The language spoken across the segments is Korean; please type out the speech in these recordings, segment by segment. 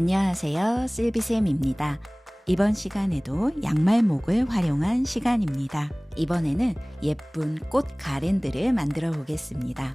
안녕하세요. 실비쌤입니다. 이번 시간에도 양말목을 활용한 시간입니다. 이번에는 예쁜 꽃 가랜드를 만들어 보겠습니다.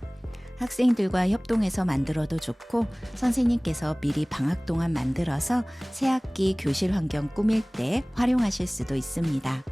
학생들과 협동해서 만들어도 좋고 선생님께서 미리 방학 동안 만들어서 새학기 교실 환경 꾸밀 때 활용하실 수도 있습니다.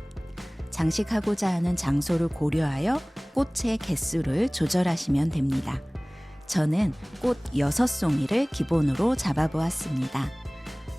장식하고자 하는 장소를 고려하여 꽃의 개수를 조절하시면 됩니다. 저는 꽃 6송이를 기본으로 잡아보았습니다.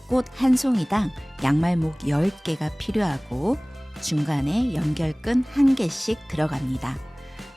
꽃 한 송이당 양말목 10개가 필요하고 중간에 연결끈 1개씩 들어갑니다.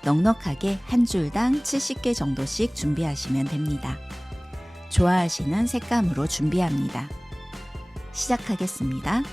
넉넉하게 한 줄당 70개 정도씩 준비하시면 됩니다. 좋아하시는 색감으로 준비합니다. 시작하겠습니다.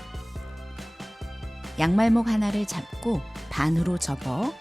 양말목 하나를 잡고 반으로 접어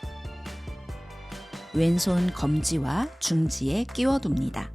왼손 검지와 중지에 끼워둡니다.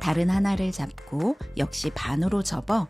다른 하나를 잡고 역시 반으로 접어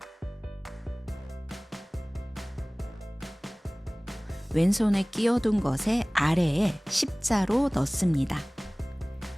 왼손에 끼워둔 것의 아래에 십자로 넣습니다.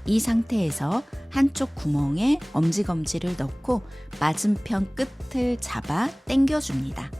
이 상태에서 한쪽 구멍에 엄지검지를 넣고 맞은편 끝을 잡아 당겨줍니다.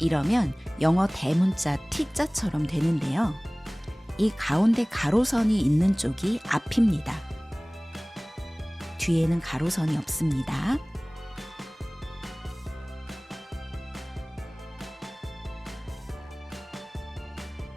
이러면 영어 대문자 T자처럼 되는데요. 이 가운데 가로선이 있는 쪽이 앞입니다. 뒤에는 가로선이 없습니다.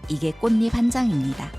이게 꽃잎 한 장입니다.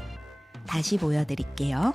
다시 보여드릴게요.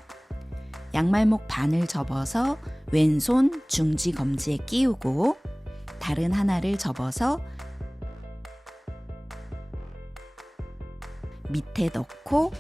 양말목 반을 접어서 왼손 중지 검지에 끼우고 다른 하나를 접어서 밑에 넣고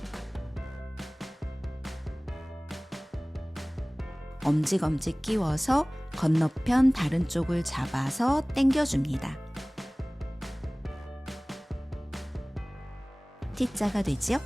엄지검지 끼워서 건너편 다른 쪽을 잡아서 당겨줍니다. T자가 되지요?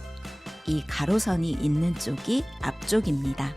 이 가로선이 있는 쪽이 앞쪽입니다.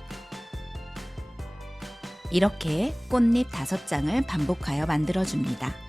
이렇게 꽃잎 다섯 장을 반복하여 만들어줍니다.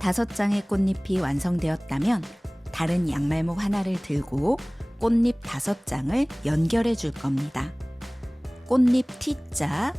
다섯 장의 꽃잎이 완성되었다면 다른 양말목 하나를 들고 꽃잎 다섯 장을 연결해 줄 겁니다. 꽃잎 T자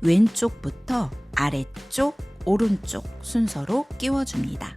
왼쪽부터 아래쪽, 오른쪽 순서로 끼워줍니다.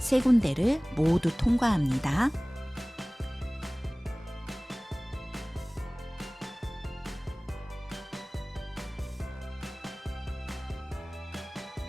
세 군데를 모두 통과합니다.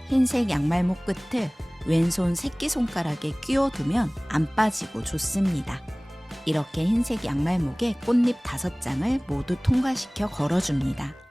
흰색 양말목 끝을 왼손 새끼손가락에 끼워두면 안 빠지고 좋습니다. 이렇게 흰색 양말목에 꽃잎 다섯 장을 모두 통과시켜 걸어줍니다.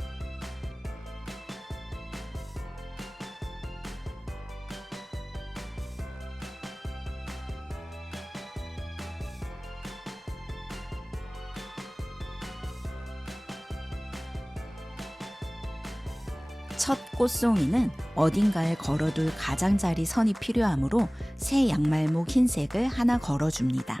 첫 꽃송이는 어딘가에 걸어둘 가장자리 선이 필요하므로 새 양말목 흰색을 하나 걸어줍니다.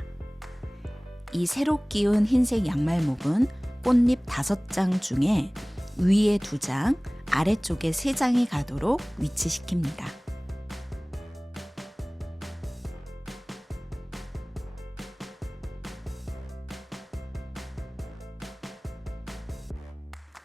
이 새로 끼운 흰색 양말목은 꽃잎 다섯 장 중에 위에 두 장, 아래쪽에 세 장이 가도록 위치시킵니다.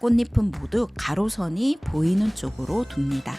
꽃잎은 모두 가로선이 보이는 쪽으로 둡니다.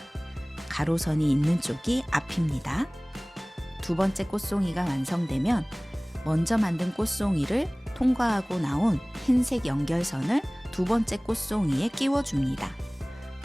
가로선이 있는 쪽이 앞입니다. 두 번째 꽃송이가 완성되면 먼저 만든 꽃송이를 통과하고 나온 흰색 연결선을 두 번째 꽃송이에 끼워줍니다.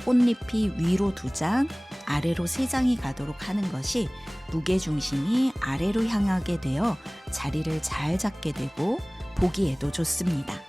꽃잎이 위로 두 장, 아래로 세 장이 가도록 하는 것이 무게 중심이 아래로 향하게 되어 자리를 잘 잡게 되고 보기에도 좋습니다.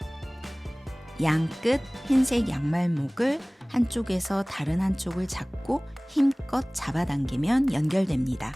양끝 흰색 양말목을 한쪽에서 다른 한쪽을 잡고 힘껏 잡아당기면 연결됩니다.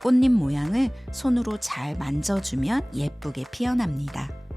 꽃잎 모양을 손으로 잘 만져주면 예쁘게 피어납니다.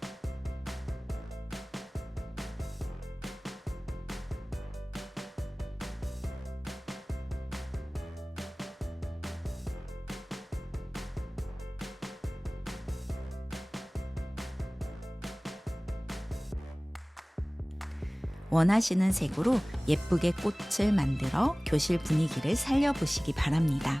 원하시는 색으로 예쁘게 꽃을 만들어 교실 분위기를 살려보시기 바랍니다.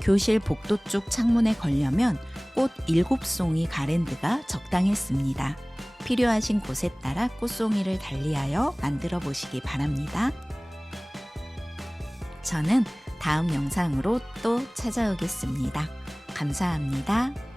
교실 복도 쪽 창문에 걸려면 꽃 7송이 가랜드가 적당했습니다. 필요하신 곳에 따라 꽃송이를 달리하여 만들어 보시기 바랍니다. 저는 다음 영상으로 또 찾아오겠습니다. 감사합니다.